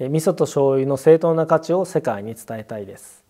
味噌と醤油の正当な価値を世界に伝えたいです。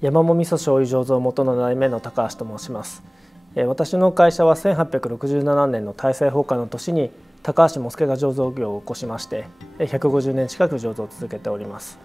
山も味噌醤油醸造元の代目の高橋と申します。私の会社は1867年の大政奉還の年に高橋茂助が醸造業を起こしまして150年近く醸造を続けております。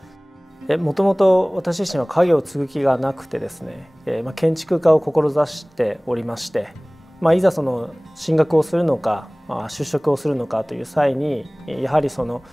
もともと私自身は家業を継ぐ気がなくてですね、建築家を志しておりまして、まあ、いざその進学をするのか、まあ、就職をするのかという際にやはりその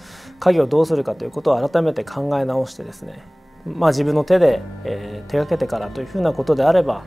家業をどうするかということを改めて考え直してですねまあ、自分の手で、手がけてからというふうなことであれば、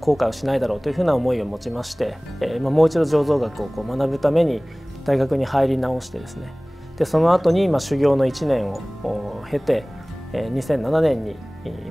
後悔をしないだろうというふうな思いを持ちまして、えまあ、もう一度醸造学をこう学ぶために大学に入り直してですねでその後にまあ修行の1年を経て、えー、2007年に、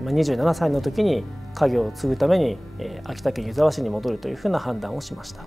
まあ、27歳の時に家業を継ぐために、えー、秋田県湯沢市に戻るというふうな判断をしました。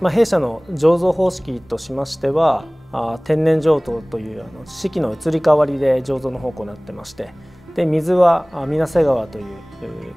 まあ、弊社の醸造方式としましてはあ天然醸造というあの四季の移り変わりで醸造の方向になってましてで水は水瀬川という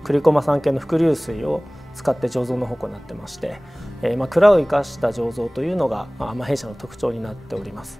栗駒山系の伏流水を使って醸造の方向になってまして、えー、まあ、蔵を生かした醸造というのが、まあ、弊社の特徴になっております。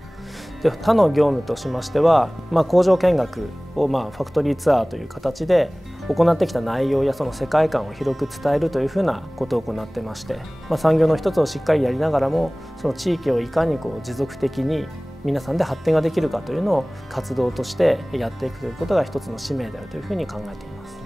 で他の業務としましては、まあ、工場見学を、まあ、ファクトリーツアーという形で行ってきた内容やその世界観を広く伝えるというふうなことを行ってまして、まあ、産業の一つをしっかりやりながらもその地域をいかにこう持続的に皆さんで発展ができるかというのを活動としてやっていくということが一つの使命であるというふうに考えています。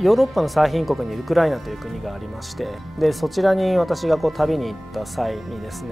ヨーロッパの最貧国にウクライナという国がありましてでそちらに私がこう旅に行った際にですね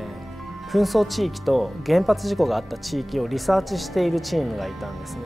紛争地域と原発事故があった地域をリサーチしているチームがいたんですね。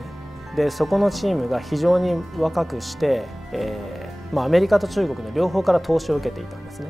でそこのチームが非常に若くして、えーまあ、アメリカと中国の両方から投資を受けていたんですね。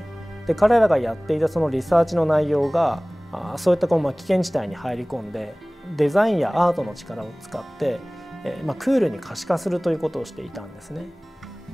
で彼らがやっていたそのリサーチの内容があそういったこう、まあ、危険地帯に入り込んでデザインやアートの力を使って、えーまあ、クールに可視化するということをしていたんですね。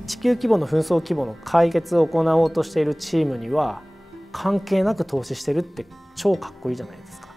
地球規模の紛争規模の解決を行おうとしているチームには関係なく投資してるって超かっこいいじゃないですか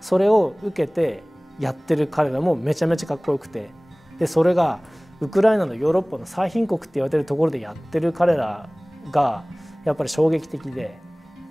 それを受けてやってる彼らもめちゃめちゃかっこよくてでそれがウクライナのヨーロッパの最貧国って言われてるところでやってる彼らがやっぱり衝撃的で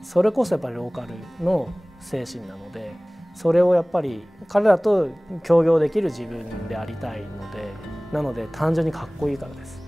それこそやっぱりローカルの精神なのでそれをやっぱり彼らと協業できる自分でありたいのでなので単純にかっこいいからです。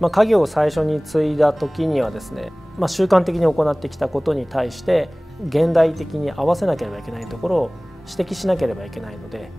まあ、家業を最初に継いだ時にはですね、まあ、習慣的に行ってきたことに対して現代的に合わせなければいけないところを指摘しなければいけないので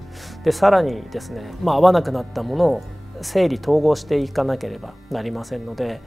でさらにですね、まあ、合わなくなったものを整理統合していかなければなりませんので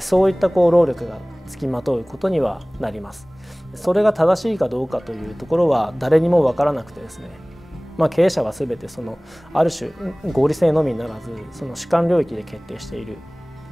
そういったこう労力がつきまとうことにはなります。それが正しいかどうかというところは誰にも分からなくてですねまあ、経営者は全てそのある種合理性のみならずその主観領域で決定している、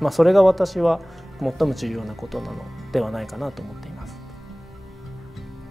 まあ、それが私は最も重要なことなのではないかなと思っています。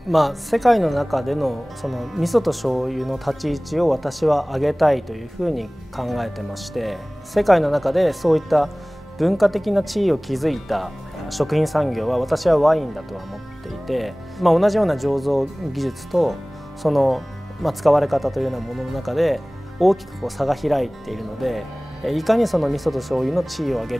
まあ、世界の中でのその味噌と醤油の立ち位置を私は上げたいというふうに考えてまして世界の中でそういった文化的な地位を築いた食品産業は私はワインだとは思っていて、まあ、同じような醸造技術とその、まあ、使われ方というようなものの中で大きくこう差が開いているのでいかにその味噌と醤油の地位を上げ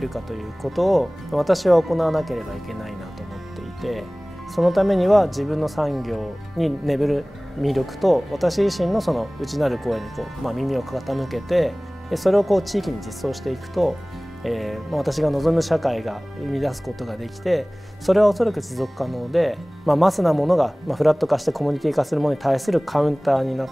るかということを私は行わなければいけないなと思っていて。そのためには自分の産業に眠る魅力と私自身のその内なる声にこう、まあ、耳を傾けてそれをこう地域に実装していくと、えー、私が望む社会が生み出すことができてそれはおそらく持続可能で、まあ、マスなものが、フラット化してコミュニティ化するものに対するカウンターになっ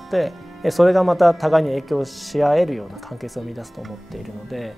てそれがまた互いに影響し合えるような関係性を生み出すと思っているので、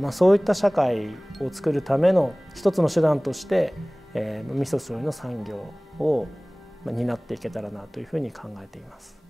まあ、そういった社会を作るための一つの手段としてえー、味噌醤油の産業を担っていけたらなというふうに考えています。